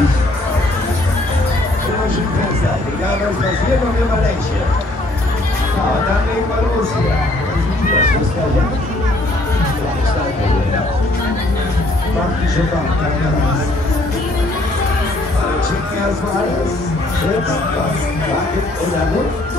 nicht? Immer schön festhalten, egal was passiert, noch immer Längchen. Ja, und dann legen wir los hier. Das muss da ja. Ja, ich steige wieder. Mach die schon mal, keine Angst. Also checken erstmal alles. Schritt, was, Wacken oder Luft.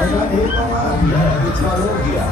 Und dann heben wir mal ab. Ja, dann geht's mal hoch hier.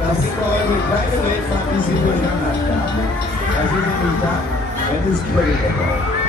Das sind wir eure kleine Welt ein bisschen durcheinander. Sind wir nicht da, wenn es dabei.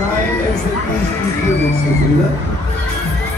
Nein, es sind nicht die Königsgefühle.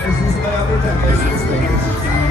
Es ist euer Mittagessen, denke ich.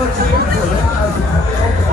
Let's go.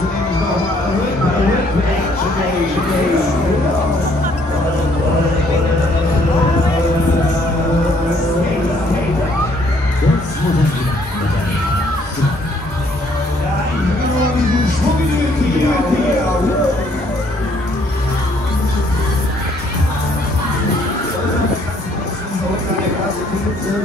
Machen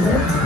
wir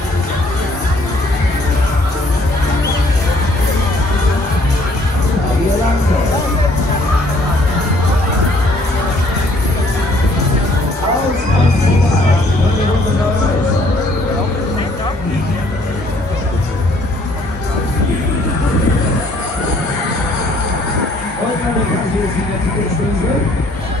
das Ganze nämlich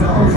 nochmal